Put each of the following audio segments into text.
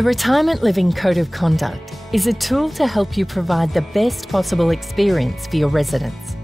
The Retirement Living Code of Conduct is a tool to help you provide the best possible experience for your residents.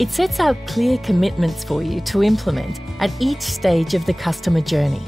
It sets out clear commitments for you to implement at each stage of the customer journey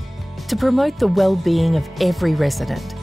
to promote the well-being of every resident.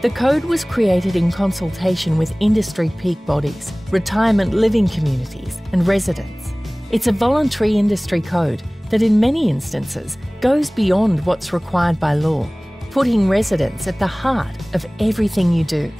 The code was created in consultation with industry peak bodies, retirement living communities and residents. It's a voluntary industry code that in many instances goes beyond what's required by law, putting residents at the heart of everything you do.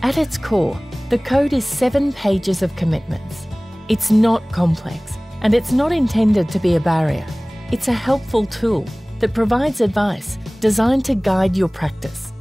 At its core, the code is seven pages of commitments. It's not complex and it's not intended to be a barrier. It's a helpful tool that provides advice designed to guide your practice.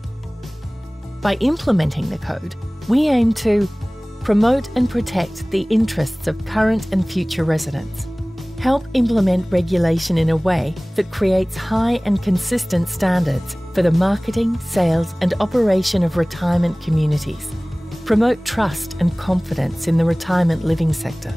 By implementing the code, we aim to promote and protect the interests of current and future residents, help implement regulation in a way that creates high and consistent standards for the marketing, sales, and operation of retirement communities, promote trust and confidence in the retirement living sector,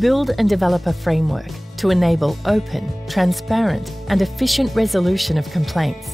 build and develop a framework to enable open, transparent, and efficient resolution of complaints,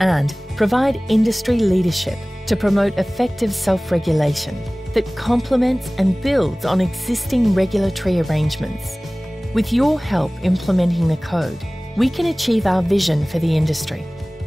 and provide industry leadership to promote effective self regulation that complements and builds on existing regulatory arrangements. With your help implementing the code, we can achieve our vision for the industry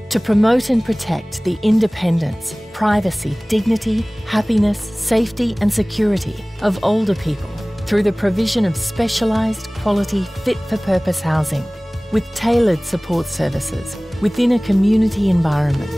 to promote and protect the independence, privacy, dignity, happiness, safety, and security of older people through the provision of specialised, quality, fit for purpose housing with tailored support services within a community environment.